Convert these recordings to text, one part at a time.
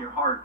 your heart.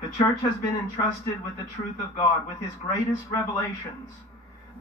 The church has been entrusted with the truth of God, with his greatest revelations.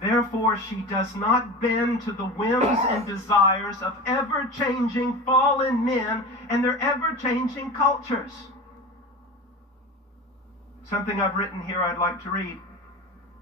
Therefore, she does not bend to the whims and desires of ever changing fallen men and their ever changing cultures. Something I've written here I'd like to read.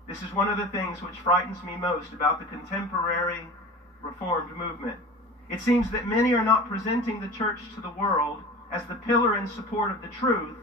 This is one of the things which frightens me most about the contemporary Reformed movement. It seems that many are not presenting the church to the world as the pillar and support of the truth,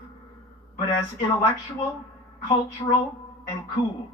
but as intellectual, cultural, and cool.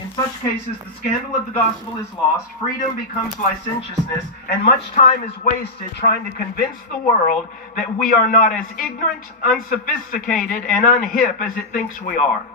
In such cases, the scandal of the gospel is lost, freedom becomes licentiousness, and much time is wasted trying to convince the world that we are not as ignorant, unsophisticated, and unhip as it thinks we are.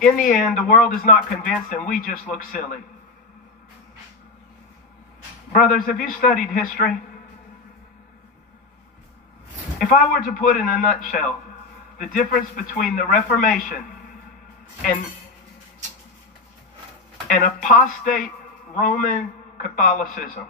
In the end, the world is not convinced, and we just look silly. Brothers, have you studied history? If I were to put in a nutshell the difference between the Reformation and an apostate Roman Catholicism.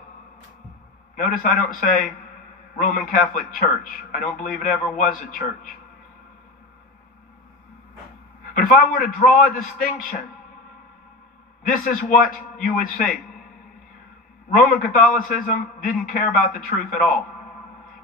Notice I don't say Roman Catholic Church. I don't believe it ever was a church. But if I were to draw a distinction, this is what you would see. Roman Catholicism didn't care about the truth at all.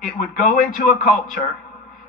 It would go into a culture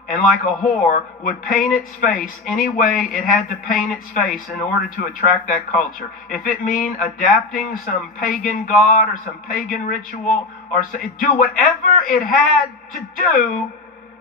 and like a whore would paint its face any way it had to paint its face in order to attract that culture. If it mean adapting some pagan god or some pagan ritual or do whatever it had to do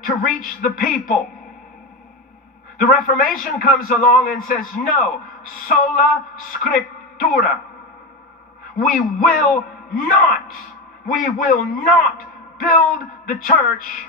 to reach the people. The Reformation comes along and says, no, sola scriptura. We will not, we will not build the church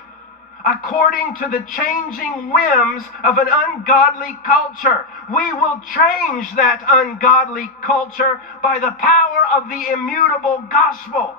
according to the changing whims of an ungodly culture. We will change that ungodly culture by the power of the immutable gospel.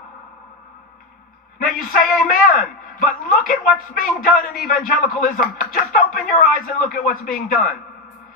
Now you say amen, but look at what's being done in evangelicalism. Just open your eyes and look at what's being done.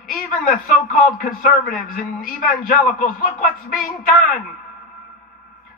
Even the so called conservatives and evangelicals, look what's being done.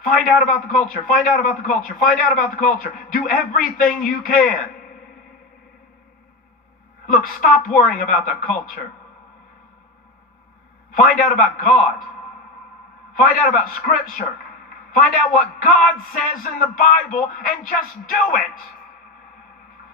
Find out about the culture. Find out about the culture. Find out about the culture. Do everything you can Look, stop worrying about the culture. Find out about God. Find out about Scripture. Find out what God says in the Bible and just do it.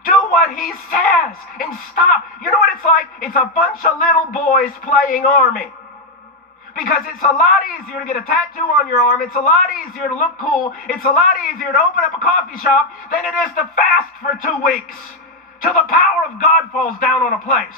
Do what He says and stop. You know what it's like? It's a bunch of little boys playing army. Because it's a lot easier to get a tattoo on your arm. It's a lot easier to look cool. It's a lot easier to open up a coffee shop than it is to fast for two weeks till the power of God falls down on a place.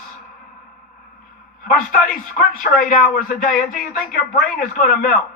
Or study scripture eight hours a day until you think your brain is going to melt.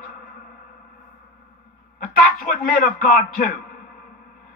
But that's what men of God do.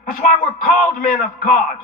That's why we're called men of God.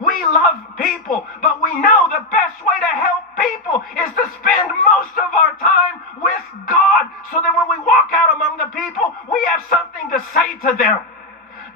We love people, but we know the best way to help people is to spend most of our time with God so that when we walk out among the people, we have something to say to them.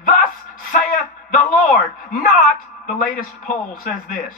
Thus saith the Lord, not the latest poll says this.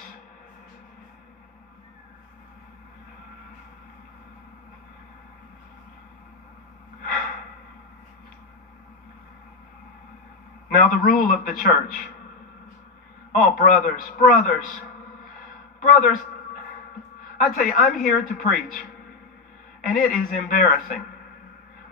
Now, the rule of the church. Oh, brothers, brothers, brothers, I tell you, I'm here to preach, and it is embarrassing.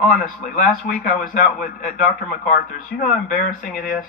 Honestly, last week I was out with at Dr. MacArthur's. You know how embarrassing it is?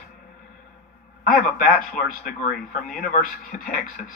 I have a bachelor's degree from the University of Texas.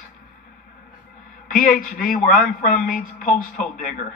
PhD, where I'm from, means posthole digger.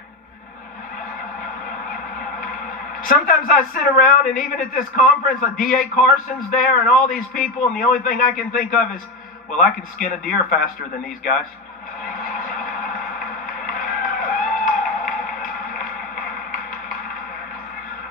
Sometimes I sit around, and even at this conference, a D.A. Carson's there, and all these people, and the only thing I can think of is, well, I can skin a deer faster than these guys.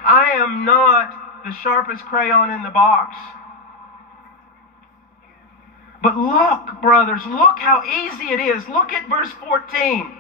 I am not the sharpest crayon in the box. But look, brothers, look how easy it is. Look at verse 14.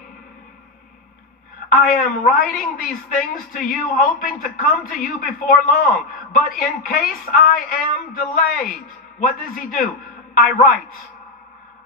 I am writing these things to you, hoping to come to you before long. But in case I am delayed, what does he do? I write.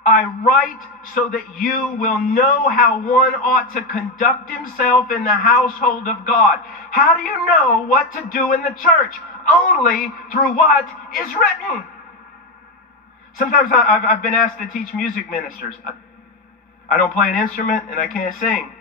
I write so that you will know how one ought to conduct himself in the household of God. How do you know what to do in the church? only through what is written. Sometimes I, have been asked to teach music ministers. I don't play an instrument and I can't sing.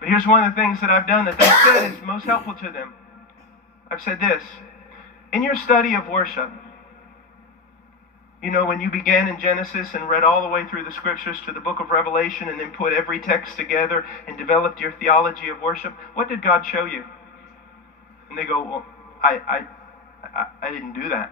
But here's one of the things that I've done that they said is most helpful to them. I've said this in your study of worship, you know, when you began in Genesis and read all the way through the scriptures to the book of Revelation and then put every text together and developed your theology of worship, what did God show you? And they go, Well, I, I, I, I didn't do that.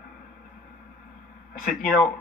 I said, You know,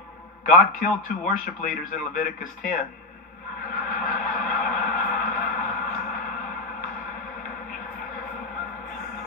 God killed two worship leaders in Leviticus 10.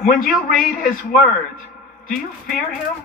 When you read his word, do you fear him?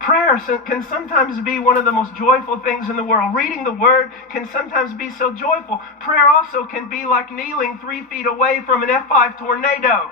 Prayer can sometimes be one of the most joyful things in the world. Reading the Word can sometimes be so joyful. Prayer also can be like kneeling three feet away from an F5 tornado.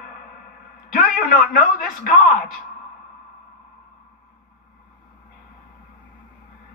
Do you not know this God?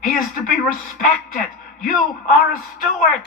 He is to be respected. You are a steward.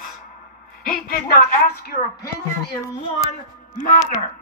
He did not ask your opinion in one matter.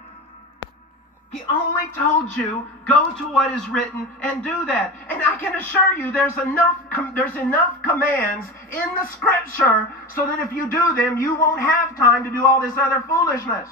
He only told you, go to what is written and do that. And I can assure you, there's enough, there's enough commands in the scripture so that if you do them, you won't have time to do all this other foolishness.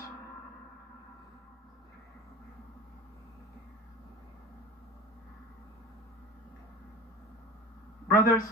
Brothers,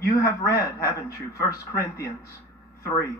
you have read, haven't you, 1 Corinthians 3.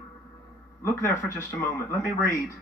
Look there for just a moment. Let me read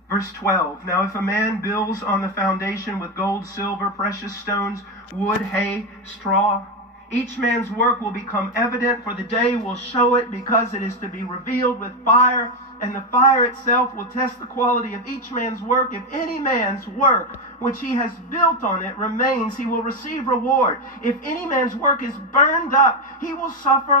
Verse 12 Now, if a man builds on the foundation with gold, silver, precious stones, wood, hay, straw, each man's work will become evident, for the day will show it, because it is to be revealed with fire, and the fire itself will test the quality of each man's work. If any man's work which he has built on it remains, he will receive reward. If any man's work is burned up, he will suffer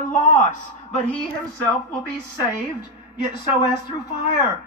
loss, but he himself will be saved, yet so as through fire.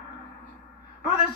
Brothers,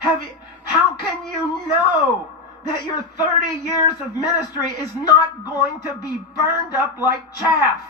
have you, how can you know that your 30 years of ministry is not going to be burned up like chaff?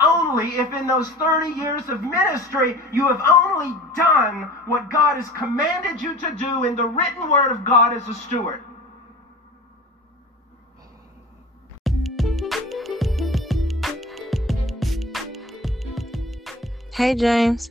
Only if in those 30 years of ministry you have only done what God has commanded you to do in the written word of God as a steward. Hey, James.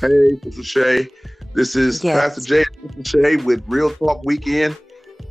Hey, this is Shay. This is yes. Pastor Jay Shay with Real Talk Weekend.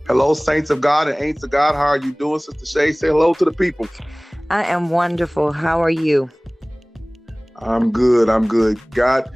Hello, saints of God and ain'ts of God. How are you doing, Sister Shay? Say hello to the people. I am wonderful. How are you? I'm good. I'm good. God,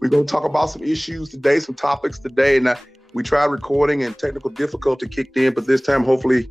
we're going to talk about some issues today, some topics today. And uh, we tried recording and technical difficulty kicked in, but this time, hopefully,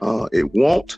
uh, it won't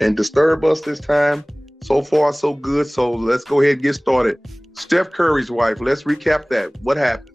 and disturb us this time. So far, so good. So let's go ahead and get started. Steph Curry's wife, let's recap that. What happened?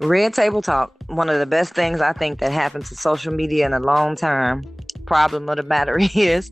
Red Table Talk, one of the best things I think that happened to social media in a long time. Problem of the matter is,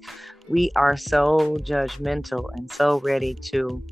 we are so judgmental and so ready to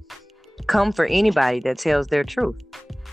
come for anybody that tells their truth.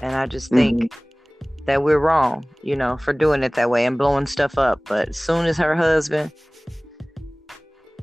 And I just think mm-hmm. that we're wrong, you know, for doing it that way and blowing stuff up. But as soon as her husband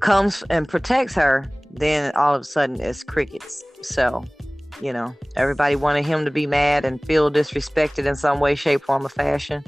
comes and protects her, then all of a sudden it's crickets. So you know, everybody wanted him to be mad and feel disrespected in some way, shape, form, or fashion.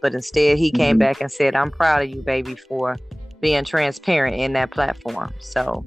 But instead, he came mm-hmm. back and said, I'm proud of you, baby, for being transparent in that platform. So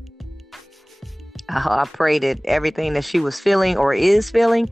I, I pray that everything that she was feeling or is feeling,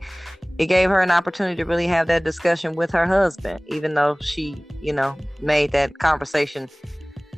it gave her an opportunity to really have that discussion with her husband, even though she, you know, made that conversation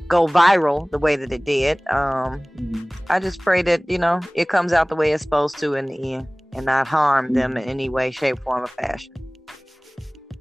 go viral the way that it did. Um, mm-hmm. I just pray that, you know, it comes out the way it's supposed to in the end and not harm them mm-hmm. in any way, shape, form, or fashion.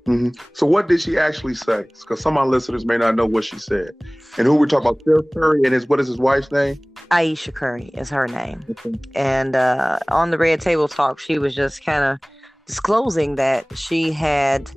Mm-hmm. So, what did she actually say? Because some of our listeners may not know what she said. And who we're talking about, Steph Curry, and his what is his wife's name? Ayesha Curry is her name. Okay. And uh, on the Red Table Talk, she was just kind of disclosing that she had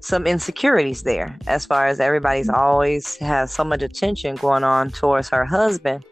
some insecurities there, as far as everybody's mm-hmm. always has so much attention going on towards her husband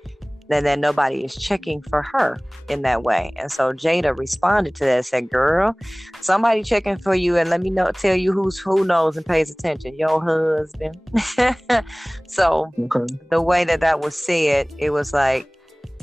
and then nobody is checking for her in that way. And so Jada responded to that, said, Girl, somebody checking for you and let me know tell you who's who knows and pays attention. Your husband. so okay. the way that that was said, it was like,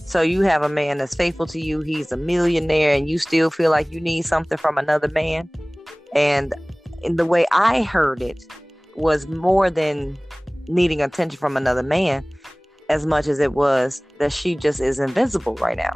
so you have a man that's faithful to you, he's a millionaire, and you still feel like you need something from another man. And in the way I heard it was more than needing attention from another man as much as it was that she just is invincible right now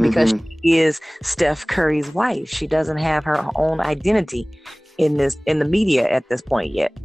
because Mhm. she is Steph Curry's wife. She doesn't have her own identity in this in the media at this point yet.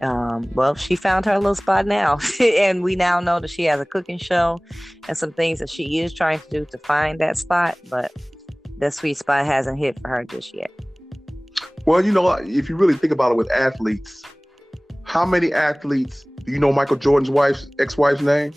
Um, well, she found her little spot now, and we now know that she has a cooking show and some things that she is trying to do to find that spot, but the sweet spot hasn't hit for her just yet. Well, you know, if you really think about it with athletes, how many athletes do you know Michael Jordan's wife's ex-wife's name?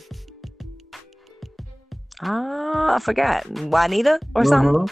Ah, I forgot. Juanita or something?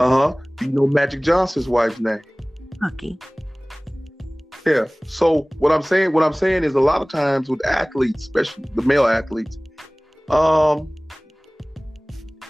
Uh huh. Do you know Magic Johnson's wife's name? Cookie. Yeah. So what I'm saying, what I'm saying is, a lot of times with athletes, especially the male athletes, um,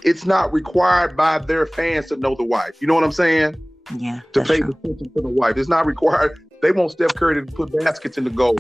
it's not required by their fans to know the wife. You know what I'm saying? Yeah. To pay true. attention to the wife. It's not required. They want Steph Curry to put baskets in the goal.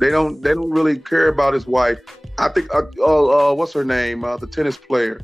They don't. They don't really care about his wife. I think. Uh, uh, uh what's her name? Uh, the tennis player.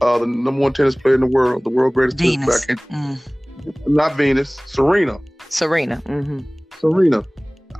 Uh, the number one tennis player in the world, the world greatest Venus. tennis player. I Mm. can't- Venus. Serena. Serena. hmm Serena.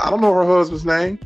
I don't know her husband's name.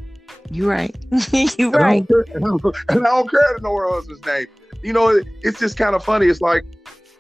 You right. you And I right. don't care- and I don't- and I don't care to know her husband's name. You know, it- it's just kind of funny. It's like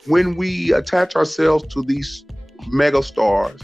when we attach ourselves to these mega stars,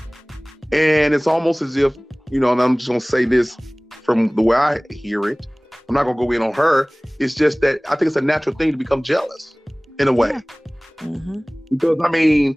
and it's almost as if, you know, and I'm just gonna say this from the way I hear it. I'm not gonna go in on her. It's just that I think it's a natural thing to become jealous in a way. Yeah. hmm Because I mean,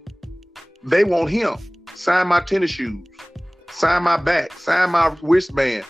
they want him. Sign my tennis shoes, sign my back, sign my wristband.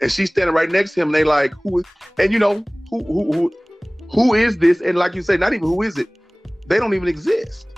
And she's standing right next to him, and they like, who is and you know, who who who who is this? And like you say, not even who is it? They don't even exist.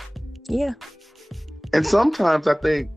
Yeah. And sometimes I think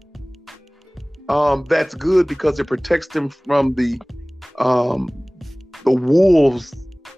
um, that's good because it protects them from the um, the wolves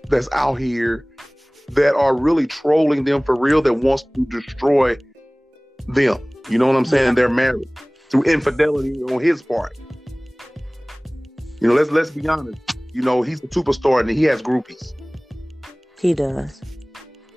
that's out here that are really trolling them for real that wants to destroy them. You know what I'm saying? They're married through infidelity on his part. You know, let's let's be honest. You know, he's a superstar and he has groupies, He does.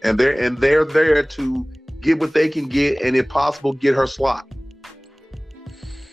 and they're and they're there to get what they can get, and if possible, get her slot.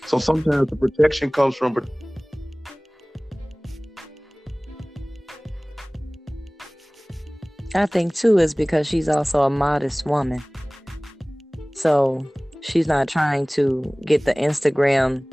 So sometimes the protection comes from I think too is because she's also a modest woman. So she's not trying to get the Instagram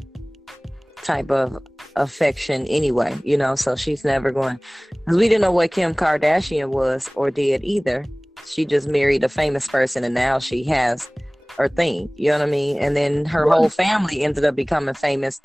type of affection anyway, you know. So she's never going because we didn't know what Kim Kardashian was or did either. She just married a famous person and now she has her thing. You know what I mean? And then her whole family ended up becoming famous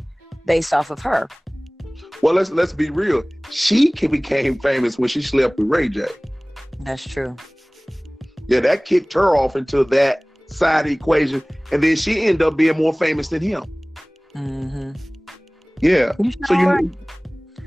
based off of her. well. Let's let's be real. She became famous when she slept with Ray J. That's true. Yeah, that kicked her off into that side equation, and then she ended up being more famous than him. Mm-hmm. Yeah. You So you, right?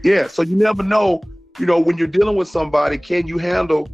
yeah. So you never know. You know, when you're dealing with somebody, can you handle?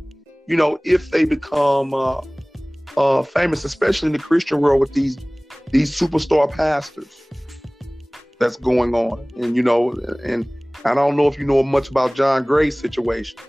You know, if they become uh, uh, famous, especially in the Christian world with these these superstar pastors that's going on, and you know, and I don't know if you know much about John Gray's situation.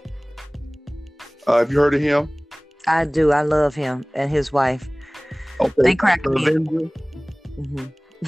Uh, have you heard of him? I do. I love him and his wife. Okay. They crack me. hmm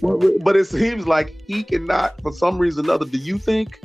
Well, but it seems like he cannot, for some reason or other. Do you think?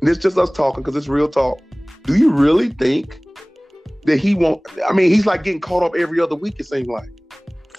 And it's just us talking because it's real talk. Do you really think that he won't? I mean, he's like getting caught up every other week. It seems like.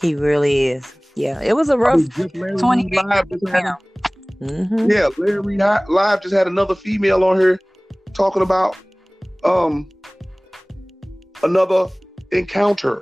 He really is. Yeah, it was a rough mean, 20 Reid Live just had, hmm yeah, Larry Live just had another female on here talking about um another encounter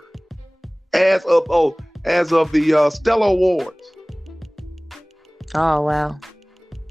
as of oh as of the uh, Stellar Awards. Oh wow.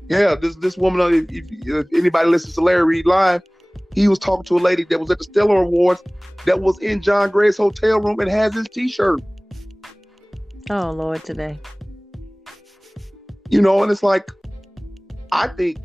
Yeah, this this woman. uh, If, if, if anybody listens to Larry Reid live, he was talking to a lady that was at the Stellar Awards that was in John Gray's hotel room and has his T-shirt. Oh Lord, today. You know, and it's like, I think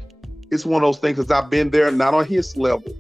it's one of those things. Cause I've been there, not on his level,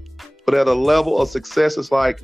but at a level of success. It's like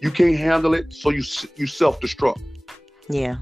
you can't handle it, so you you self destruct. Yeah.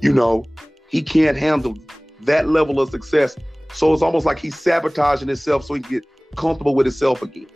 You know, he can't handle that level of success, so it's almost like he's sabotaging himself so he can get comfortable with himself again.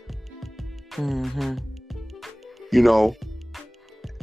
hmm you know.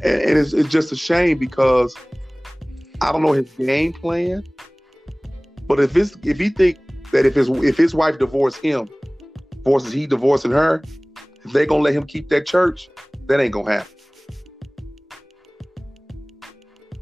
And, and it's, it's just a shame because I don't know his game plan. But if it's if he think that if his if his wife divorced him, forces he divorcing her, if they gonna let him keep that church, that ain't gonna happen.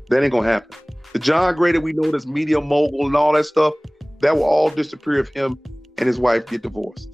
That ain't gonna happen. The John Gray that we know that's media mogul and all that stuff, that will all disappear if him and his wife get divorced.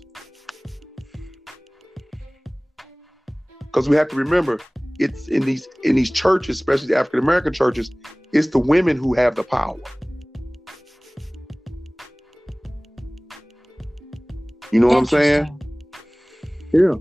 Because we have to remember, it's in these in these churches, especially the African American churches, it's the women who have the power. You know what I'm saying? Yeah.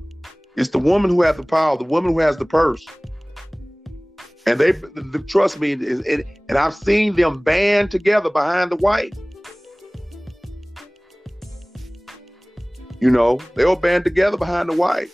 It's the woman who has the power, the woman who has the purse. And they, the, trust me, and, and I've seen them band together behind the wife. You know, they'll band together behind the wife.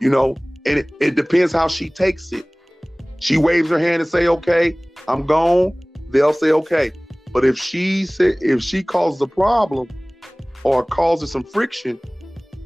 You know, and it, it depends how she takes it. She waves her hand and say, "Okay, I'm gone." They'll say, "Okay." But if she say, if she causes a problem or causes some friction,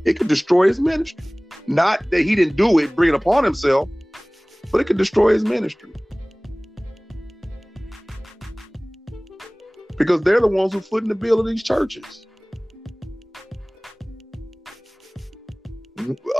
it could destroy his ministry. Not that he didn't do it, bring it upon himself, but it could destroy his ministry. Because they're the ones who foot in the bill of these churches.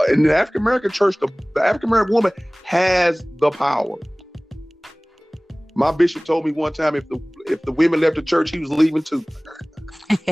In the African American church, the, the African American woman has the power. My bishop told me one time if the if the women left the church, he was leaving too.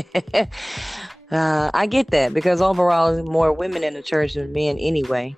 uh, I get that because overall, more women in the church than men anyway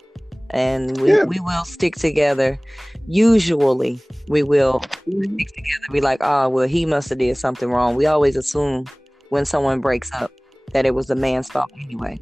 and we, yeah. we will stick together. Usually, we will mm-hmm. stick together. Be like, oh, well, he must have did something wrong. We always assume when someone breaks up that it was the man's fault anyway.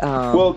Um, well,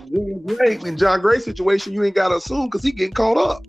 Gray, in John Gray's situation, you ain't got to assume because he getting caught up.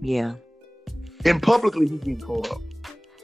Yeah. And publicly, he's getting caught up.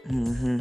Mm-hmm.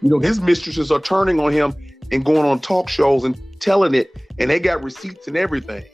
You know, his mistresses are turning on him and going on talk shows and telling it, and they got receipts and everything.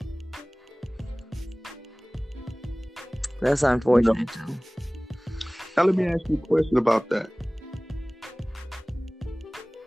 That's unfortunate too. Now let me ask you a question about that.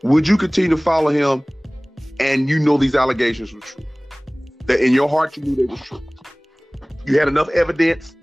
Would you continue to follow him and you know these allegations were true? That in your heart you knew they were true. You had enough evidence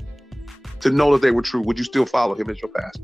to know that they were true. Would you still follow him as your pastor?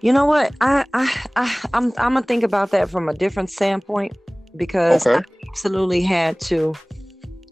You know what? I I, I I'm I'm gonna think about that from a different standpoint because okay. I absolutely had to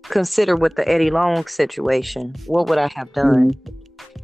consider with the Eddie Long situation, what would I have done? Mm-hmm.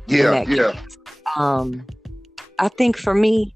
Yeah, yeah. Case? Um, I think for me,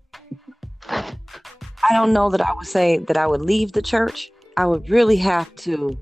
I don't know that I would say that I would leave the church. I would really have to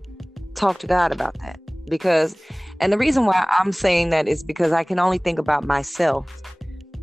talk to God about that because, and the reason why I'm saying that is because I can only think about myself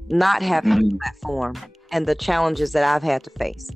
not having mm-hmm. a platform and the challenges that I've had to face.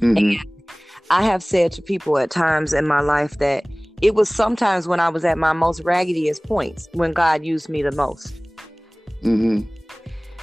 Mm-hmm. And I have said to people at times in my life that it was sometimes when I was at my most raggediest points when God used me the most. Mm-hmm.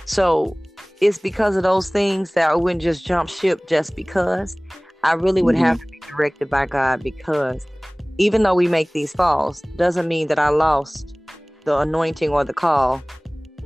So it's because of those things that I wouldn't just jump ship just because. I really would mm-hmm. have to directed by God because even though we make these falls, doesn't mean that I lost the anointing or the call,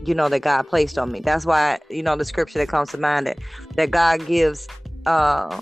you know, that God placed on me. That's why, you know, the scripture that comes to mind that, that God gives uh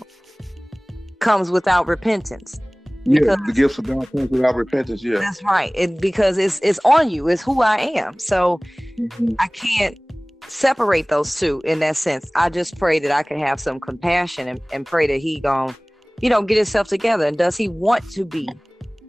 comes without repentance. Yeah, the gifts of God comes without repentance. Yeah, that's right. It, because it's it's on you. It's who I am. So mm-hmm. I can't separate those two in that sense. I just pray that I can have some compassion and, and pray that he gon' you know, get himself together. And does he want to be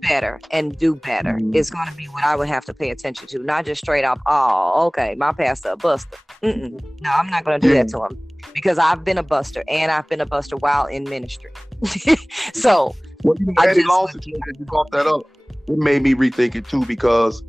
better and do better? Mm-hmm. It's going to be what I would have to pay attention to, not just straight up. Oh, okay, my pastor a buster. Mm-mm. No, I'm not going to do that to him because I've been a buster and I've been a buster while in ministry. so well, you Long situation, you brought that up. It made me rethink it too because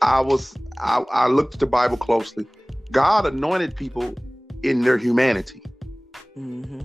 I was I, I looked at the Bible closely. God anointed people in their humanity. Mm-hmm.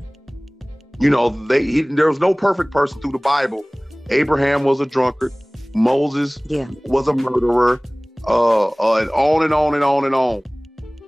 You know, they he, there was no perfect person through the Bible. Abraham was a drunkard. Moses yeah. was a murderer. Uh, uh, and on and on and on and on.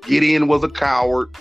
Gideon was a coward.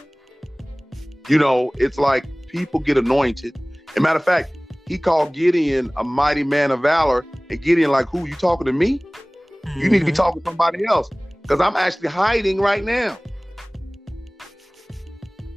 You know, it's like people get anointed. As a matter of fact, he called Gideon a mighty man of valor. And Gideon, like, who you talking to me? Mm-hmm. You need to be mm-hmm. talking to somebody else because I'm actually hiding right now.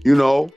You know,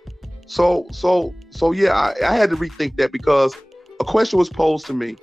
so so so yeah, I, I had to rethink that because a question was posed to me.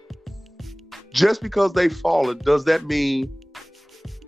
Just because they fallen, does that mean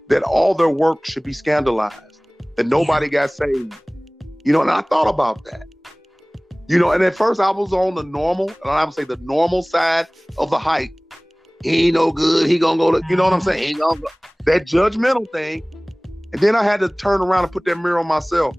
that all their work should be scandalized? That nobody got saved? You know, and I thought about that. You know, and at first I was on the normal, and I would say the normal side of the hype. He ain't no good. He gonna go to, you know what I'm saying? He ain't gonna go. That judgmental thing. And then I had to turn around and put that mirror on myself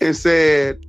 and said,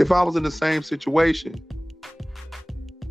if I was in the same situation,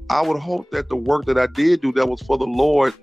I would hope that the work that I did do that was for the Lord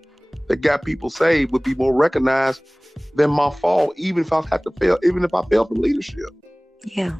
that got people saved would be more recognized than my fall, even if I have to fail, even if I failed from leadership. Yeah.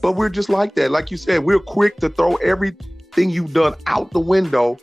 But we're just like that. Like you said, we're quick to throw everything you've done out the window,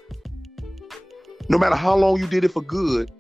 no matter how long you did it for good,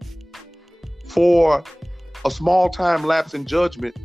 for a small time lapse in judgment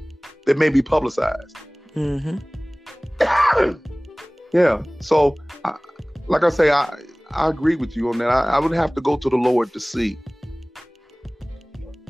that may be publicized. Mm-hmm. yeah. So, I, like I say, I I agree with you on that. I, I would have to go to the Lord to see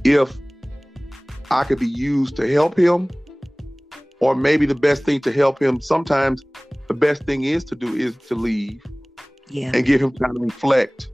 if I could be used to help him, or maybe the best thing to help him. Sometimes the best thing is to do is to leave Yeah. and give him time to reflect,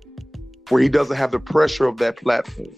where he doesn't have the pressure of that platform.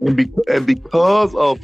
And, be, and because of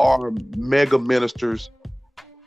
our mega ministers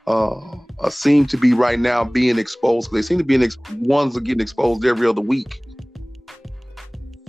uh, uh, seem to be right now being exposed, they seem to be in ex- ones are getting exposed every other week.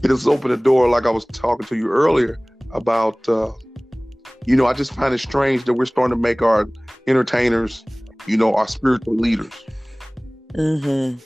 It has opened the door, like I was talking to you earlier about. Uh, you know, I just find it strange that we're starting to make our entertainers, you know, our spiritual leaders Mm-hmm.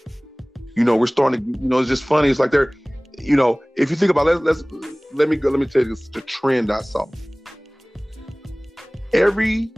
you know we're starting to you know it's just funny it's like they're you know if you think about let's, let's let me go let me tell you this, the trend i saw every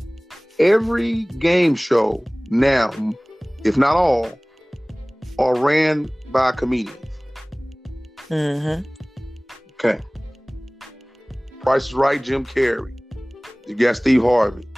every game show now if not all are ran by comedians. Mm-hmm. okay. Price is right jim carrey. You got steve harvey.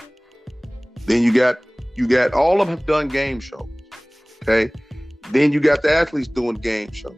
Then you got you got all of them have done game shows. Okay. Then you got the athletes doing game shows.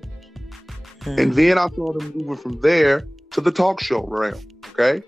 And then I saw them moving from there to the talk show realm. Okay.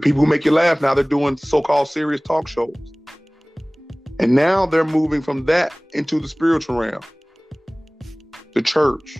The people who make you laugh now they're doing so-called serious talk shows. And now they're moving from that into the spiritual realm, the church.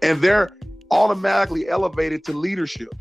And they're automatically elevated to leadership.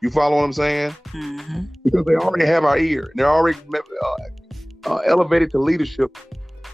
You follow what I'm saying? Mm-hmm. Because they already have our ear. They're already uh, uh, elevated to leadership.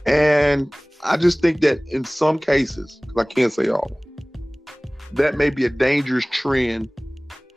And I just think that in some cases, because I can't say all, that may be a dangerous trend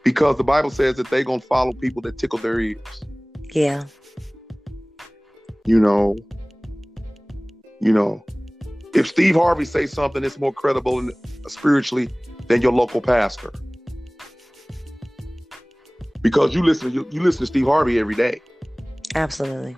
because the Bible says that they're going to follow people that tickle their ears. Yeah. You know, you know, if Steve Harvey says something it's more credible and spiritually than your local pastor, because you listen, you, you listen to Steve Harvey every day, Absolutely.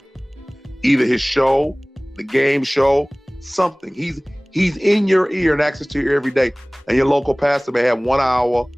either his show, the game show, something. He's he's in your ear and access to your every day. And your local pastor may have one hour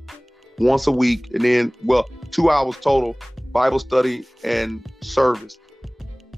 once a week, and then well, two hours total Bible study and service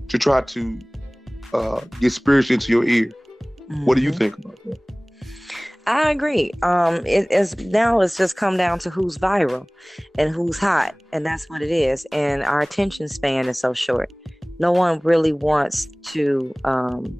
to try to uh, get spiritually into your ear. What do you Mhm. think about that? I agree. Um, it is now it's just come down to who's viral and who's hot, and that's what it is. And our attention span is so short. No one really wants to um,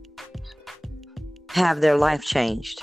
have their life changed.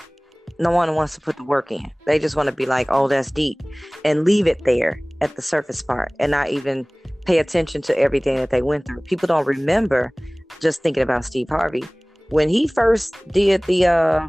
No one wants to put the work in. They just want to be like, "Oh, that's deep," and leave it there at the surface part, and not even pay attention to everything that they went through. People don't remember just thinking about Steve Harvey when he first did the. Uh,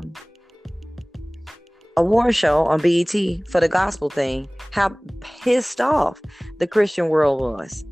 award show on BET for the gospel thing, how pissed off the Christian world was.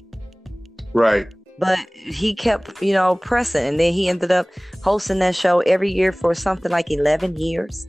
Right. But he kept, you know, pressing, and then he ended up hosting that show every year for something like eleven years.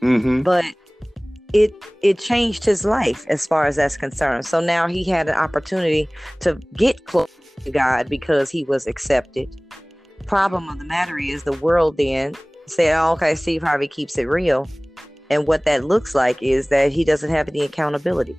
Mm-hmm. But it it changed his life as far as that's concerned. So now he had an opportunity to get close to God because he was accepted. Problem of the matter is the world then said, oh, "Okay, Steve Harvey keeps it real," and what that looks like is that he doesn't have any accountability,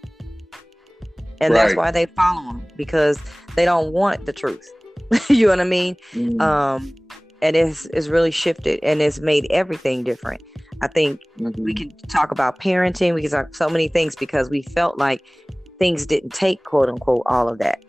and that's why they follow him because they don't want the truth. you know what I mean? Mm-hmm. Um, and it's it's really shifted and it's made everything different. I think Mm-hmm. we can talk about parenting we can talk so many things because we felt like things didn't take quote unquote all of that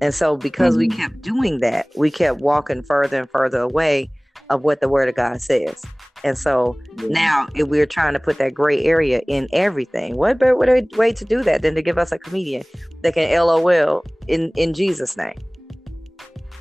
and so because we Mhm. kept doing that we kept walking further and further away of what the word of god says And so now if we're trying to put that gray area in everything. What better way, way to do that than to give us a comedian that can LOL in, in Jesus' name?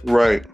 Right.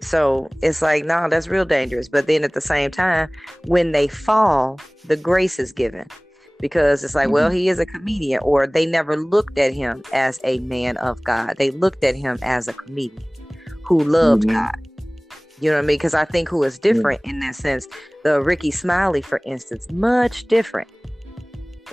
So it's like, no, nah, that's real dangerous. But then at the same time, when they fall, the grace is given because it's like, mm-hmm. well, he is a comedian, or they never looked at him as a man of God. They looked at him as a comedian who loved mm-hmm. God. You know what I mean? Because I think who is different mm-hmm. in that sense, the Rickey Smiley, for instance, much different.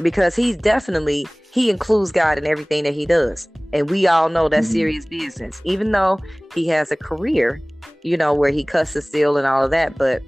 Because he's definitely he includes God in everything that he does. And we all know that's mm-hmm. serious business. Even though he has a career, you know, where he cusses still and all of that, but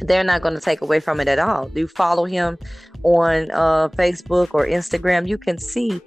they're not going to take away from it at all. You follow him on uh, Facebook or Instagram, you can see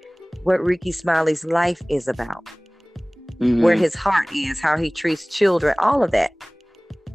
what Rickey Smiley's life is about, mm-hmm. where his heart is, how he treats children, all of that.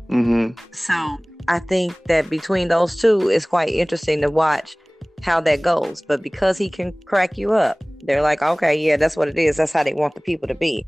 Mm-hmm. So I think that between those two, it's quite interesting to watch how that goes. But because he can crack you up, they're like, okay, yeah, that's what it is. That's how they want the people to be.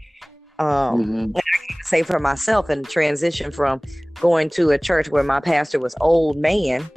Um, mm-hmm. and I can say for myself and transition from going to a church where my pastor was old man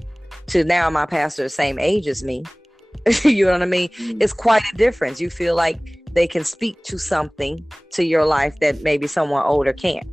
to now my pastor the same age as me. you know what I mean? Mm-hmm. It's quite a difference. You feel like they can speak to something to your life that maybe someone older can't.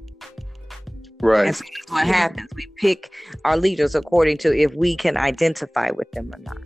Right. And so that's what happens. We pick our leaders according to if we can identify with them or not.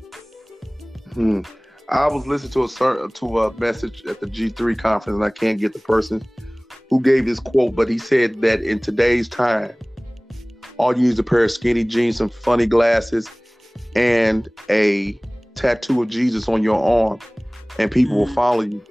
Hmm. I was listening to a certain to a message at the G3 conference, and I can't get the person who gave this quote, but he said that in today's time, all you need is a pair of skinny jeans, some funny glasses, and a tattoo of Jesus on your arm, and people mm-hmm. will follow you.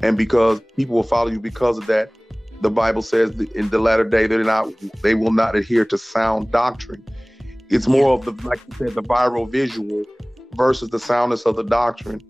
And because people will follow you because of that, the Bible says in the latter day they're not they will not adhere to sound doctrine. It's more of the like you said, the viral visual versus the soundness of the doctrine.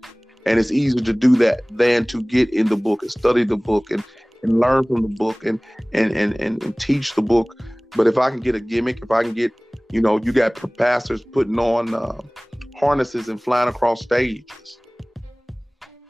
And it's easier to do that than to get in the book and study the book and, and learn from the book and, and, and, and, and teach the book. But if I can get a gimmick, if I can get, you know, you got pastors putting on uh, harnesses and flying across stages,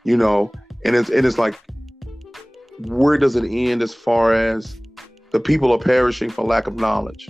you know, and it's and it's like, where does it end as far as the people are perishing for lack of knowledge,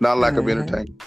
not lack mm-hmm. of entertainment.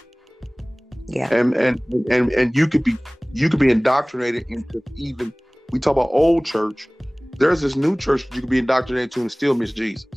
Yeah. And and and and you could be you could be indoctrinated into even we talk about old church. There's this new church you could be indoctrinated to and still miss Jesus.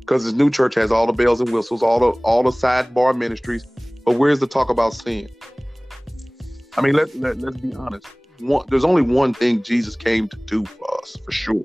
Because this new church has all the bells and whistles, all the all the sidebar ministries, but where's the talk about sin? I mean, let, let let's be honest. One, there's only one thing Jesus came to do for us, for sure.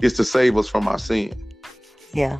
Is to save us from our sin. Yeah.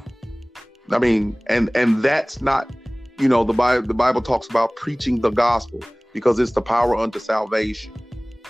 I mean, and and that's not, you know, the Bible the Bible talks about preaching the gospel because it's the power unto salvation.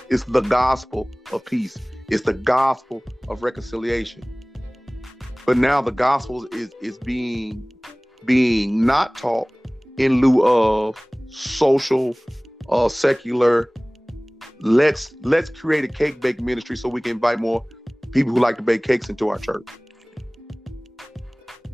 It's the gospel of peace. It's the gospel of reconciliation. But now the gospel is is being being not taught in lieu of social uh secular let's let's create a cake bake ministry so we can invite more people who like to bake cakes into our church.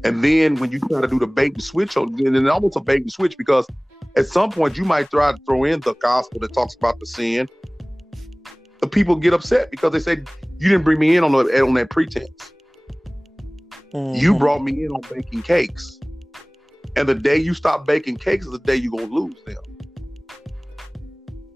And then when you try to do the bait and switch, and it's almost a bait and switch because at some point you might try to throw in the gospel that talks about the sin. The people get upset because they say you didn't bring me in on, the, on that pretense. Mm-hmm. You brought me in on baking cakes. And the day you stop baking cakes is the day you're gonna lose them.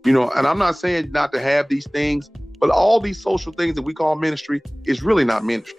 You know, and I'm not saying not to have these things, but all these social things that we call ministry is really not ministry.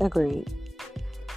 Agreed.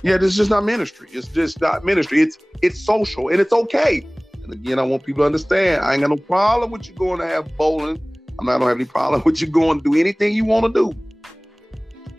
Yeah, this is just not ministry. It's just not ministry. It's it's social and it's okay. And again, I want people to understand. I ain't got no problem with you going to have bowling. I'm not gonna have any problem with you going to do anything you want to do.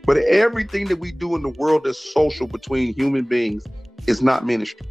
But everything that we do in the world that's social between human beings is not ministry.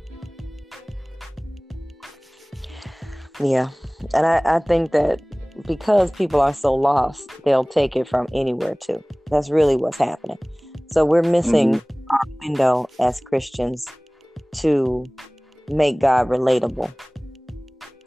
Yeah. And I, I think that because people are so lost, they'll take it from anywhere too. That's really what's happening. So we're missing mm-hmm. our window as Christians to make God relatable.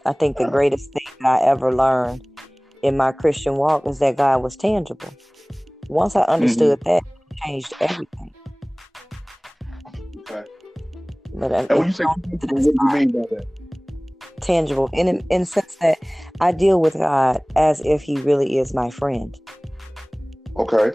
I think the greatest thing that I ever learned in my Christian walk is that God was tangible. Once I understood mm-hmm. that, it changed everything. Okay. But and when you say tangible, what do you mean by that? Tangible, in in the sense that I deal with God as if He really is my friend. Okay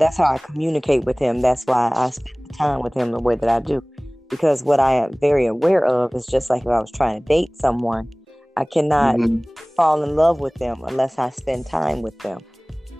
that's how I communicate with him. That's why I spend time with him the way that I do. Because what I am very aware of is just like if I was trying to date someone, I cannot mm-hmm. fall in love with them unless I spend time with them.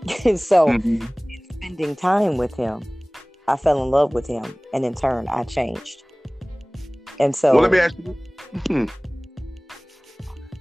so, mm-hmm. spending time with him, I fell in love with him, and in turn, I changed. And so, well, let me ask you. Hmm.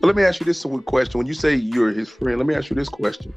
Well, let me ask you this question. When you say you're his friend, let me ask you this question.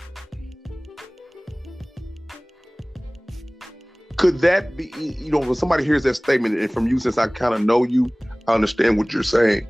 Could that be, you know, when somebody hears that statement, and from you, since I kind of know you, I understand what you're saying.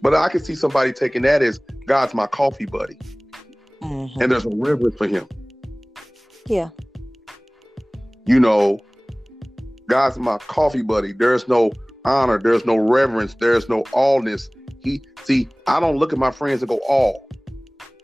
But I can see somebody taking that as God's my coffee buddy. Mm-hmm. And there's a reverence for him. Yeah. You know, God's my coffee buddy. There's no honor, there's no reverence, there's no allness. He see, I don't look at my friends and go all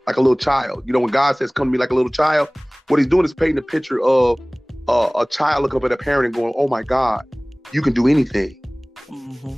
like a little child. You know, when God says come to me like a little child, what he's doing is painting a picture of uh, a child looking up at a parent and going, "Oh my God, you can do anything." Mm-hmm.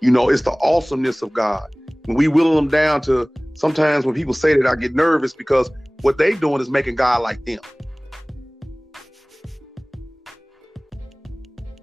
You know, it's the awesomeness of God. When we whittle them down to sometimes when people say that, I get nervous because what they doing is making God like them.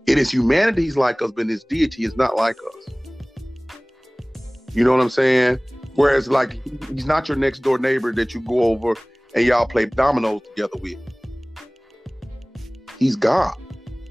It is humanity, he's like us, but in his deity is not like us. You know what I'm saying? Whereas, like, he's not your next door neighbor that you go over and y'all play dominoes together with. He's God.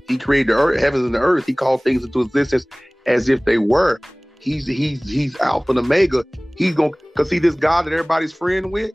He created the earth, heavens and the earth. He called things into existence as if they were. He's he's he's Alpha and Omega. He's going to, because see this God that everybody's friend with.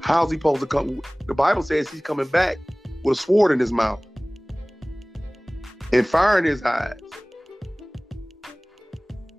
How's he supposed to come? The Bible says he's coming back with a sword in his mouth and fire in his eyes.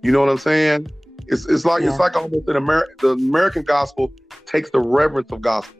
You know what I'm saying? It's it's like yeah. it's like almost an American the American gospel takes the reverence of gospel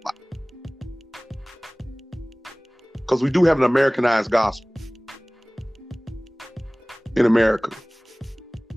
because we do have an Americanized gospel in America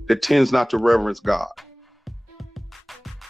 that tends not to reverence God.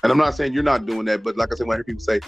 And I'm not saying you're not doing that, but like I said, when I hear people say,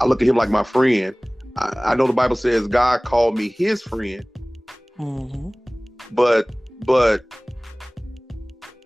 I look at him like my friend, I, I know the Bible says God called me his friend. Mm-hmm. But, but,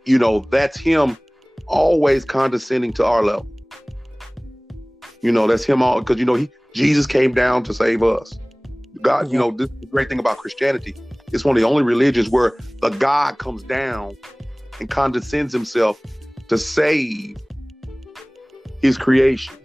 you know, that's him always condescending to our level. You know, that's him all because you know he Jesus came down to save us. God, you know, this is the great thing about Christianity. It's one of the only religions where the God comes down and condescends himself to save his creation.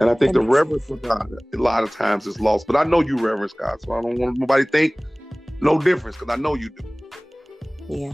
And I think the reverence for God a lot of times is lost. But I know you reverence God, so I don't want nobody to think no difference because I know you do. Yeah.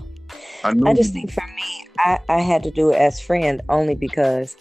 I, I just think for me, I, I had to do it as friend only because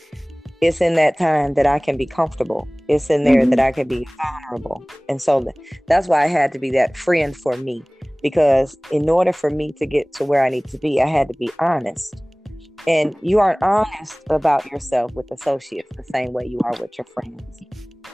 it's in that time that I can be comfortable. It's in there mm-hmm. that I can be honorable. And so that's why I had to be that friend for me. Because in order for me to get to where I need to be, I had to be honest. And you aren't honest about yourself with associates the same way you are with your friends.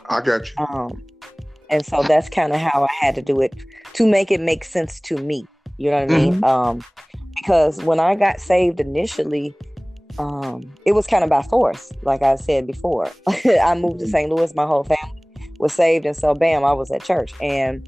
I got you. Um, and so that's kind of how I had to do it to make it make sense to me. You know what I mean? Mm-hmm. Um, because when I got saved initially, um, it was kind of by force, like I said before. I moved to mm-hmm. St. Louis, my whole family was saved, and so bam, I was at church, and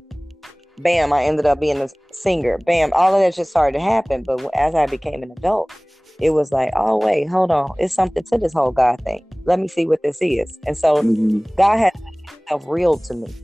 bam, I ended up being a singer. Bam, all of that just started to happen. But as I became an adult, it was like, oh wait, hold on, it's something to this whole God thing. Let me see what this is. And so mm-hmm. God had himself real to me,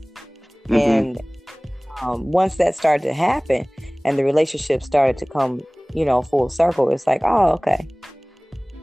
mm-hmm. and um, once that started to happen, and the relationship started to come, you know, full circle, it's like, oh okay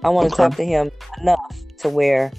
I want to okay. talk to him enough to where.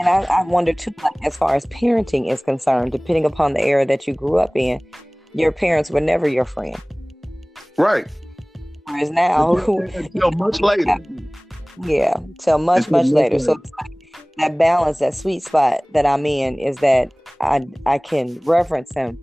And I, I wonder too, like, as far as parenting is concerned, depending upon the era that you grew up in, your parents were never your friend. Right. Whereas now, until much later. Yeah, till much much later. So like that balance, that sweet spot that I'm in, is that I I can reference him,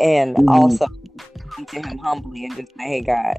and mm-hmm. also come to him humbly and just say, "Hey, God,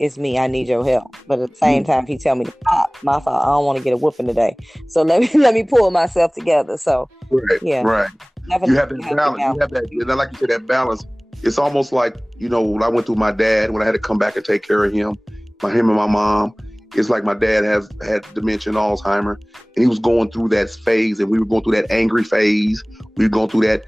it's me. I need your help. But at the mm-hmm. same time, he tell me to pop. My fault. I don't want to get a whooping today. So let me let me pull myself together. So right, yeah, right. You have that balance. You have that. And like you said, that balance. It's almost like you know when I went through my dad when I had to come back and take care of him, my him and my mom. It's like my dad has had dementia, Alzheimer, and he was going through that phase, and we were going through that angry phase. We were going through that.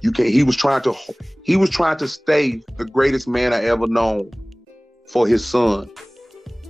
You can't. He was trying to. He was trying to stay the greatest man I ever known for his son.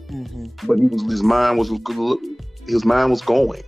Mm-hmm. But he was his mind was his mind was going,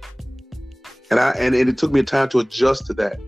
and I and, and it took me a time to adjust to that.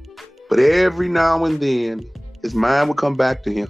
But every now and then, his mind would come back to him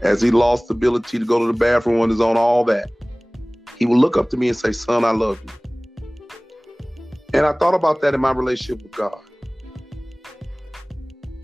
as he lost the ability to go to the bathroom on his own, all that. He would look up to me and say, Son, I love you. And I thought about that in my relationship with God.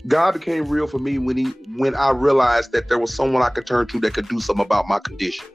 God became real for me when he when I realized that there was someone I could turn to that could do something about my condition.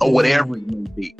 Or mm-hmm. whatever it may be.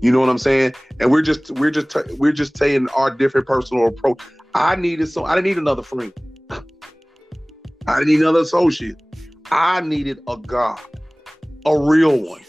You know what I'm saying? And we're just we're just we're just saying our different personal approach. I needed some. I didn't need another friend. I didn't need another associate. I needed a God, a real one,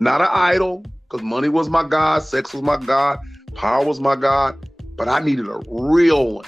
not an idol. Because money was my God, sex was my God, power was my God. But I needed a real one.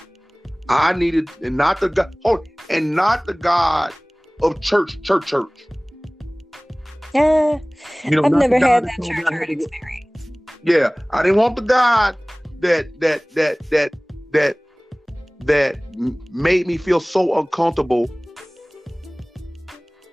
I needed, and not the God, oh, and not the God of church, church, church. Yeah, you know, I've never had that church hurt experience. Yeah, I didn't want the God that that that that that that made me feel so uncomfortable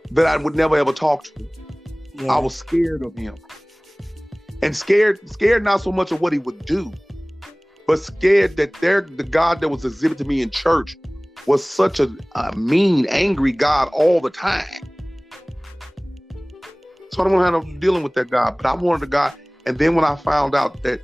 that I would never ever talk to. Yeah. I was scared of him, and scared scared not so much of what he would do, but scared that there the God that was exhibited to me in church was such a, a mean, angry God all the time so I don't want to have no dealing with that God. But I wanted a God. And then when I found out that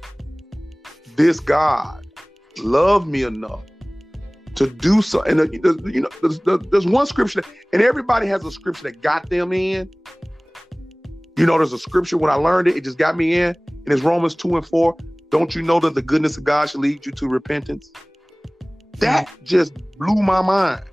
this God loved me enough to do so, and uh, you know, there's, there's one scripture, and everybody has a scripture that got them in. You know, there's a scripture when I learned it, it just got me in, and it's Romans 2 and 4. Don't you know that the goodness of God should lead you to repentance? That mm-hmm. just blew my mind.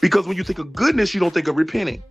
Because when you think of goodness, you don't think of repenting.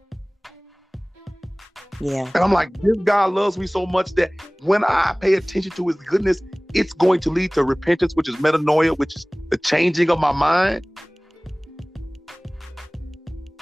Yeah. And I'm like, this God loves me so much that when I pay attention to his goodness, it's going to lead to repentance, which is metanoia, which is the changing of my mind.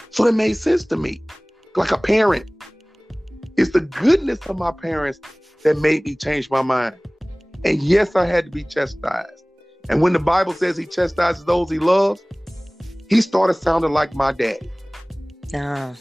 So it made sense to me. Like a parent. It's the goodness of my parents that made me change my mind. And yes, I had to be chastised. And when the Bible says he chastises those he loves, he started sounding like my daddy. Ah.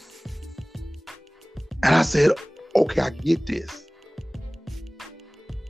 And I said, okay, I get this.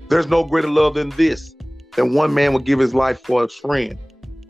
There's no greater love than this, than one man would give his life for a friend.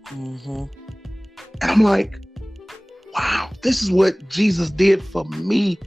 Mm-hmm. And I'm like, wow, this is what Jesus did for me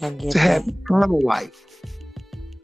to have eternal life.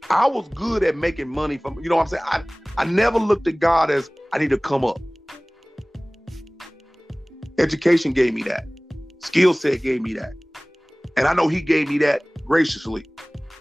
I was good at making money from, you know what I'm saying? I, I never looked at God as I need to come up. Education gave me that. Skill set gave me that. And I know he gave me that graciously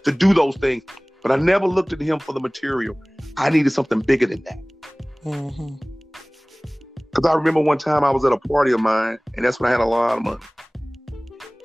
to do those things. But I never looked at him for the material. I needed something bigger than that. Mm-hmm. Because I remember one time I was at a party of mine, and that's when I had a lot of money.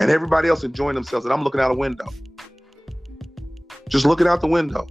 And everybody else enjoying themselves, and I'm looking out a window. Just looking out the window.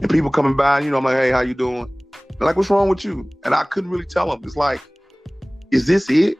And people coming by, you know, I'm like, hey, how you doing? They're like, what's wrong with you? And I couldn't really tell them. It's like, is this it?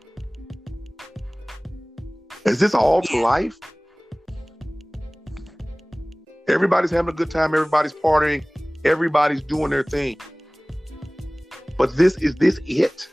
Is this all to life? Everybody's having a good time. Everybody's partying. Everybody's doing their thing. But this is this it?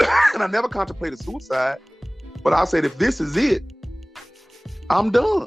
and I never contemplated suicide. But I said, if this is it, I'm done.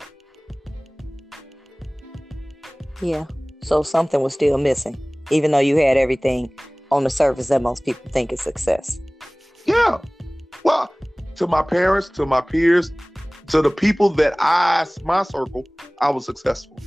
Yeah. So something was still missing, even though you had everything on the surface that most people think is success. Yeah. Well, to my parents, to my peers, to the people that I, my circle, I was successful.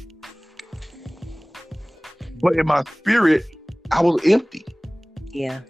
But in my spirit, I was empty. Yeah.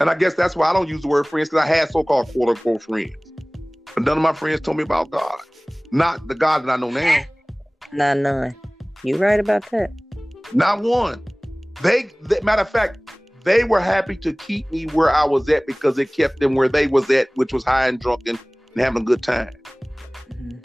And I guess that's why I don't use the word friends because I had so-called quote unquote friends. But none of my friends told me about God. Not the God that I know now. Not none. You right about that. Not one. They, they matter of fact, they were happy to keep me where I was at because it kept them where they was at, which was high and drunk and, and having a good time. Mm-hmm.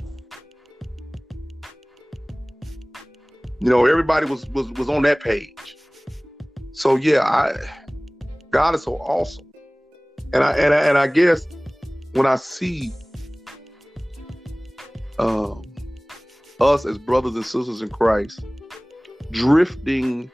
You know, everybody was was was on that page. So yeah, I God is so awesome. And I and I, and I guess when I see um, us as brothers and sisters in Christ drifting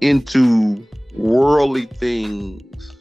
into worldly things,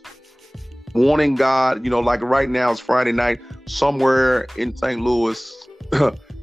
wanting God, you know, like right now it's Friday night, somewhere in St. Louis,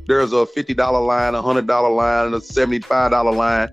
there's a $50 line, a $100 line, and a $75 line.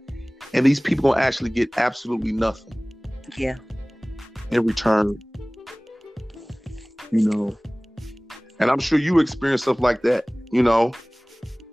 and these people gonna actually get absolutely nothing. Yeah. In return, you know, and I'm sure you experience stuff like that, you know,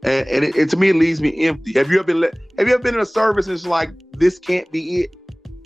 and, and it, it, to me it leaves me empty. Have you ever been Have you ever been in a service and it's like this can't be it?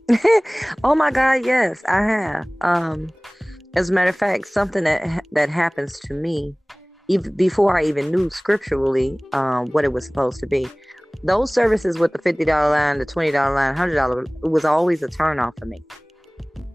oh my God, yes, I have. Um, as a matter of fact, something that that happens to me, even before I even knew scripturally um, what it was supposed to be, those services with the fifty dollar line, the twenty dollar line, hundred dollar, was always a turn off for me.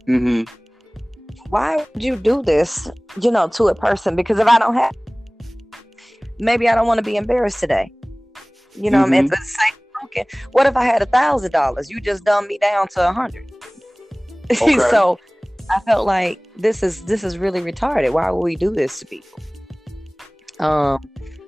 Mm-hmm. Why would you do this, you know, to a person? Because if I don't have, maybe I don't want to be embarrassed today. You know, mm-hmm. I mean, the same token, what if I had a thousand dollars? You just dumbed me down to a hundred. Okay. so I felt like this is this is really retarded. Why would we do this to people? Um,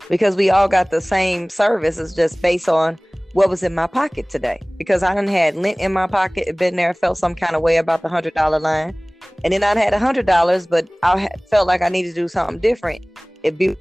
because we all got the same service. It's just based on what was in my pocket today. Because I didn't had lint in my pocket, been there, felt some kind of way about the hundred dollar line, and then I had a hundred dollars, but I felt like I needed to do something different. It be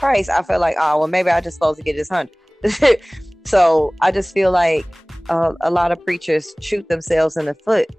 Christ. I felt like, oh well, maybe I just supposed to get this hundred. so I just feel like uh, a lot of preachers shoot themselves in the foot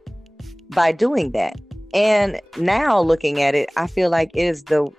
by doing that. And now looking at it, I feel like it is the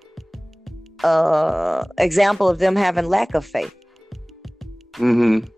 uh, example of them having lack of faith. Mm-hmm.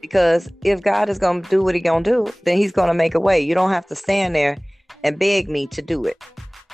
Because if God is going to do what He's going to do, then He's going to make a way. You don't have to stand there and beg me to do it.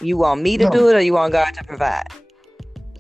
You want me to no. do it, or you want God to provide?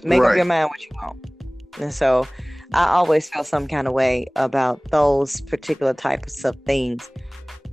Make right. up your mind what you want. And so, I always felt some kind of way about those particular types of things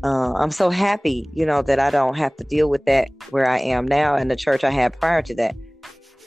uh, I'm so happy, you know, that I don't have to deal with that where I am now and the church I had prior to that.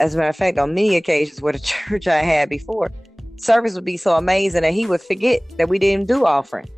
As a matter of fact, on many occasions where the church I had before, service would be so amazing that he would forget that we didn't do offering.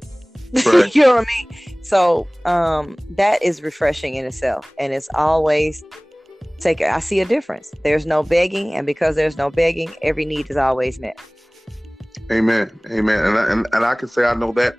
Right. you know what I mean? So um, that is refreshing in itself, and it's always take. it. I see a difference. There's no begging, and because there's no begging, every need is always met. Amen. Amen. And I, and, and I can say I know that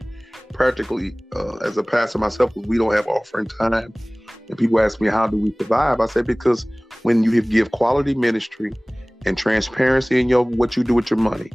practically uh, as a pastor myself we don't have offering time and people ask me how do we survive i say because when you give quality ministry and transparency in your what you do with your money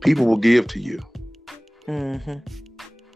people will give to you mm-hmm.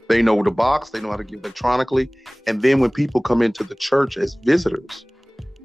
they know the box they know how to give electronically and then when people come into the church as visitors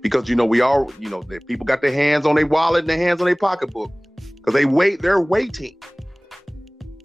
because you know we all you know people got their hands on their wallet and their hands on their pocketbook because they wait they're waiting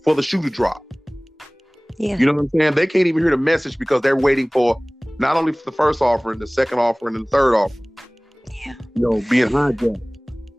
for the shoe to drop yeah. You know what I'm saying? They can't even hear the message because they're waiting for not only for the first offering, the second offering, and the third offering. Yeah. You know, being hijacked.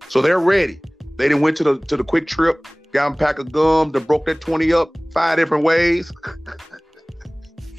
So they're ready. They didn't went to the to the QuikTrip got a pack of gum, they broke that 20 up five different ways.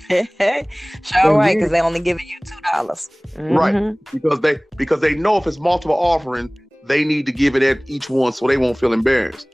sure right, because they only giving you two dollars. Mm-hmm. Right. Because they because they know if it's multiple offering, they need to give it at each one so they won't feel embarrassed.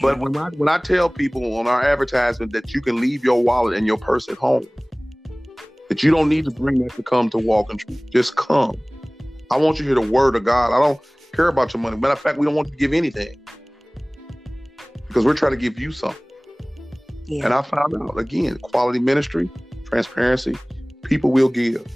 But when I when I tell people on our advertisement that you can leave your wallet and your purse at home, that you don't need to bring that to come to Walk in Truth. Just come. I want you to hear the word of God. I don't care about your money. Matter of fact, we don't want you to give anything because we're trying to give you something. Yeah. And I found out again, quality ministry, transparency, people will give.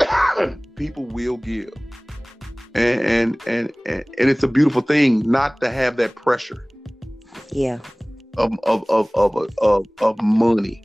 people will give and and and and it's a beautiful thing not to have that pressure yeah. Of of of of of, of money.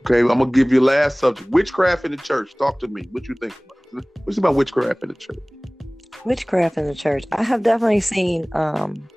Okay, I'm gonna give you last subject: witchcraft in the church. Talk to me. What you think about? What's about witchcraft in the church? Witchcraft in the church. I have definitely seen um,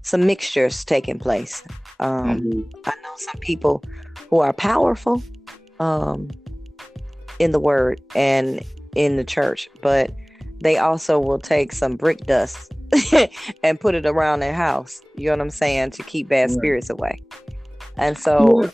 some mixtures taking place. Um, mm-hmm. I know some people who are powerful um, in the word and in the church, but they also will take some brick dust and put it around their house. You know what I'm saying? To keep bad spirits away. And so,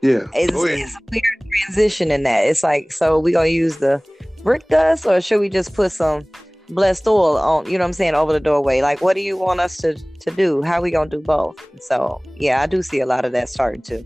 yeah, It's, it's, a weird transition in that. It's like, so we gonna use the brick dust, or should we just put some blessed oil on? You know what I'm saying? Over the doorway. Like, what do you want us to to do? How we gonna do both? So, yeah, I do see a lot of that starting to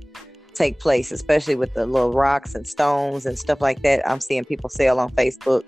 take place, especially with the little rocks and stones and stuff like that. I'm seeing people sell on Facebook.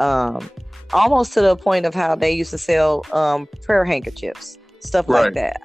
Um, almost to the point of how they used to sell um, prayer handkerchiefs, stuff right. like that.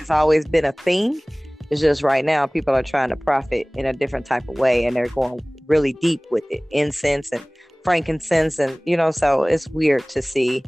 It's always been a thing. It's just right now people are trying to profit in a different type of way, and they're going really deep with it, incense and frankincense, and you know, so it's weird to see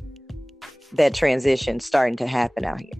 that transition starting to happen out here.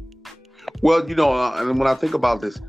Well, you know, uh, and when I think about this,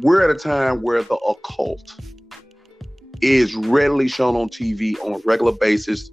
we're at a time where the occult is readily shown on TV on a regular basis.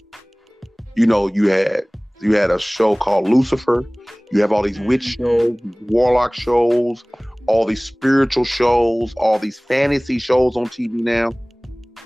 You know, you had you had a show called Lucifer. You have all these witch shows, warlock shows, all these spiritual shows, all these fantasy shows on TV now.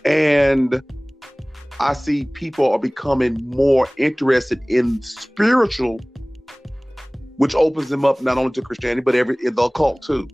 And I see people are becoming more interested in spiritual, which opens them up not only to Christianity, but every in the occult too.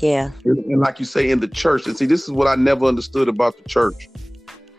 Yeah. And, and like you say, in the church. And see, this is what I never understood about the church.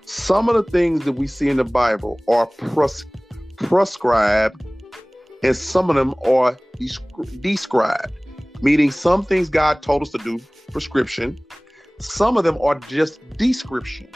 Some of the things that we see in the Bible are pres- prescribed, and some of them are described, meaning some things God told us to do, prescription. Some of them are just description,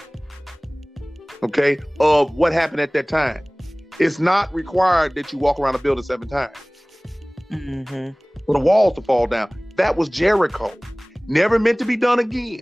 okay, of what happened at that time. It's not required that you walk around a building seven times Mm-hmm. for the walls to fall down. That was Jericho. Never meant to be done again.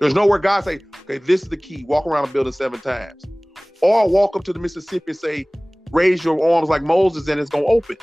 There's nowhere God say, okay, this is the key. Walk around a building seven times. Or walk up to the Mississippi and say, raise your arms like Moses and it's gonna open.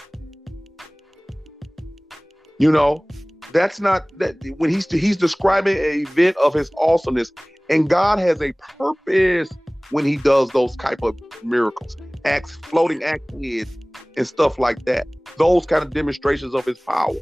You know, that's not that when he's he's describing an event of his awesomeness, and God has a purpose when he does those type of miracles, acts, floating act heads, and stuff like that. Those kind of demonstrations of his power.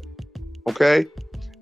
Okay.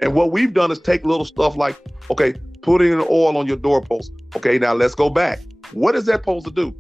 And what we've done is take little stuff like, okay, putting an oil on your doorpost. Okay, now let's go back. What is that supposed to do?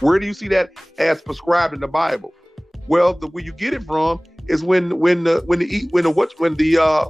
Where do you see that as prescribed in the Bible? Well, the where you get it from is when when the when the when the what when the uh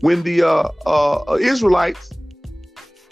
when the uh, uh Israelites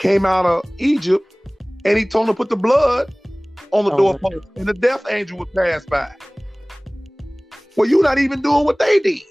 came out of Egypt and he told him to put the blood on the Oh. doorpost and the death angel would pass by. Well, you're not even doing what they did.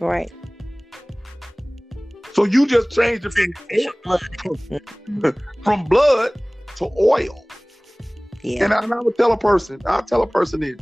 Right. So you just changed it from, from blood to oil. Yeah. And I, and I would tell a person, I'll tell a person this.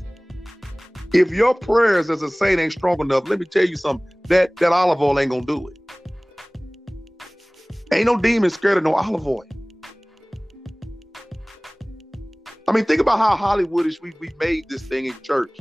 If your prayers as a saint ain't strong enough, let me tell you something. That that olive oil ain't gonna do it. Ain't no demon scared of no olive oil. I mean, think about how Hollywoodish we, we made this thing in church.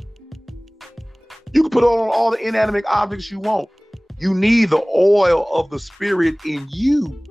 You can put on all the inanimate objects you want. You need the oil of the spirit in you.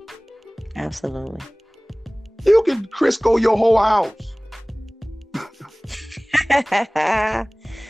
Absolutely. You can Crisco your whole house.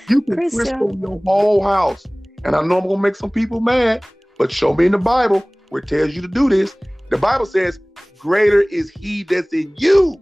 You can Crisco. Crisco your whole house. And I know I'm gonna make some people mad, but show me in the Bible where it tells you to do this. The Bible says, Greater is he that's in you.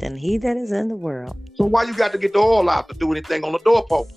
than he that is in the world. So why you got to get the oil out to do anything on the doorpost?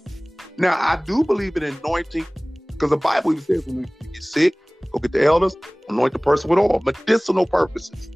Now I do believe in anointing, because the Bible even says when you get sick, go get the elders, anoint the person with oil, medicinal purposes.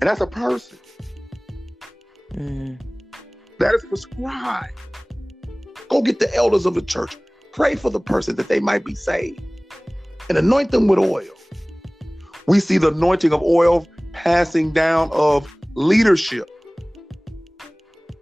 And that's a person. Mm. That is prescribed. Go get the elders of the church. Pray for the person that they might be saved and anoint them with oil. We see the anointing of oil passing down of leadership.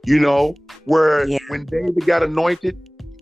You know, where Yeah. when David got anointed,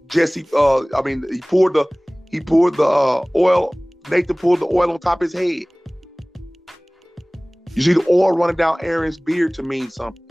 Jesse, uh, I mean, he poured the he poured the uh, oil. Nathan poured the oil on top of his head. You see the oil running down Aaron's beard to mean something.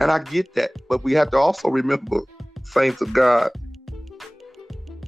And I get that, but we have to also remember, saints of God,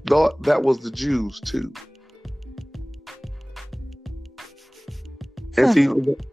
thought that was the Jews too. And see,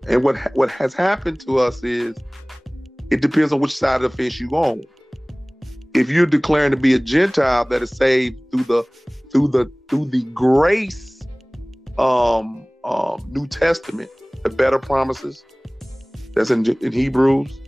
and what what has happened to us is, it depends on which side of the fence you on. If you're declaring to be a Gentile that is saved through the through the through the grace um, um, New Testament, the better promises, that's in, in Hebrews,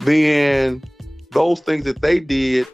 then those things that they did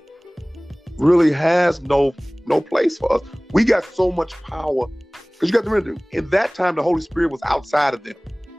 really has no no place for us. We got so much power because you got to remember, in that time the Holy Spirit was outside of them.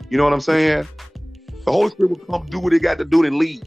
You know what I'm saying? The Holy Spirit would come do what He got to do and leave.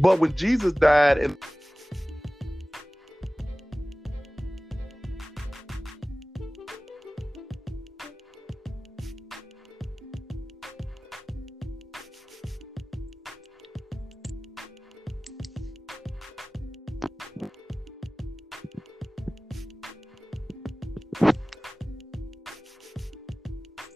But when Jesus died and And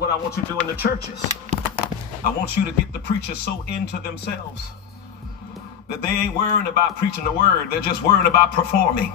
what I want you to do in the churches. I want you to get the preachers so into themselves that they ain't worrying about preaching the word, they're just worrying about performing.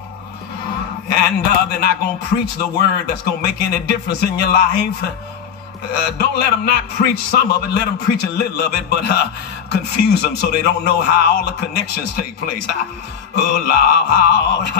And uh, they're not going to preach the word that's going to make any difference in your life. Uh, don't let them not preach some of it. Let them preach a little of it, but uh, confuse them so they don't know how all the connections take place. oh, Lord.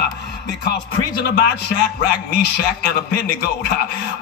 Because preaching about Shadrach, Meshach, and Abednego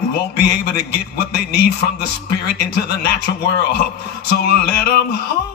won't be able to get what they need from the spirit into the natural world. So let them hope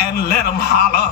and let them holler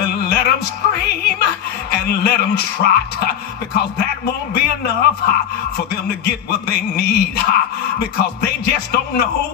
and let them scream and let them trot because that won't be enough for them to get what they need because they just don't know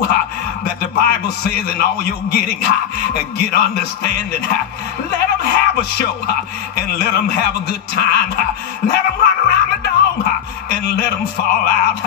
that the Bible says in all your getting get understanding. Let them have a show and let them have a good time. Let them run around the dome and let them fall out.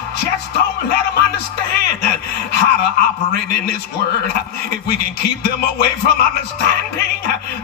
Just don't let them understand how to operate in this word. If we can keep them away from understanding,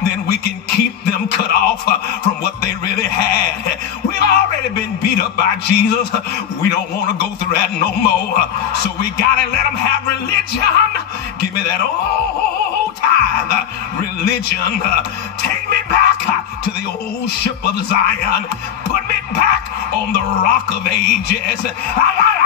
then we can keep them cut off from what they really had. We've already been beat up by Jesus. We don't want to go through that no more. So we got to let them have religion. Give me that old time religion. Take me back to the old ship of Zion. Put me back on the rock of ages. I, I,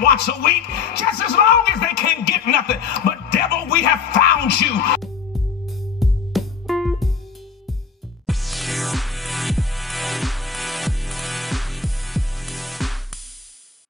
once a week, just as long as they can't get nothing. But devil, we have found you